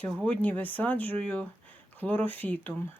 Сьогодні висаджую хлорофітум.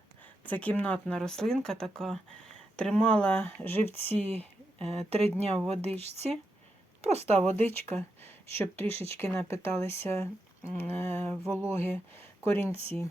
Це кімнатна рослинка така. Тримала живці е, три дня в водичці. Проста водичка, щоб трішечки напиталися е, вологи корінці.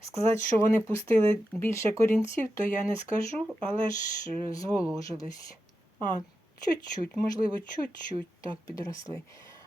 Сказати, що вони пустили більше корінців, то я не скажу, але ж е, зволожились. А, чуть-чуть, можливо, чуть-чуть так підросли.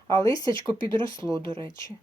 А листячко підросло, до речі.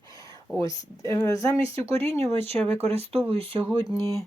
Ось, е, замість укорінювача використовую сьогодні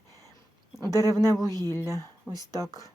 деревне вугілля. Ось так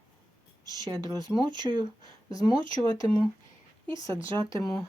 щедро змочую, змочуватиму і саджатиму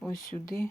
ось сюди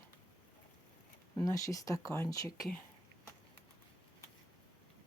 в наші стаканчики.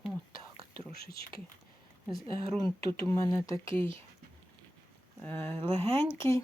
Отак трошечки. З- е, тут у мене такий е, легенький.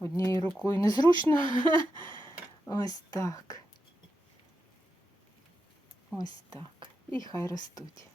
Однією рукою незручно. Ось так. Ось так. І хай ростуть.